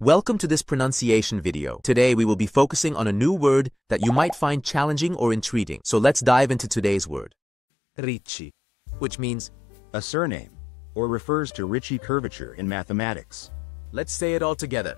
Welcome to this pronunciation video. Today we will be focusing on a new word that you might find challenging or intriguing. So let's dive into today's word. Ricci, which means, A surname, or refers to Ricci curvature in mathematics. let's say it all together.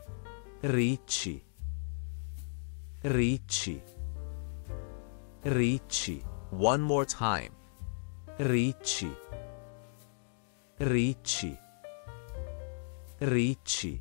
Ricci. Ricci. Ricci. One more time. Ricci. Ricci. Ricci.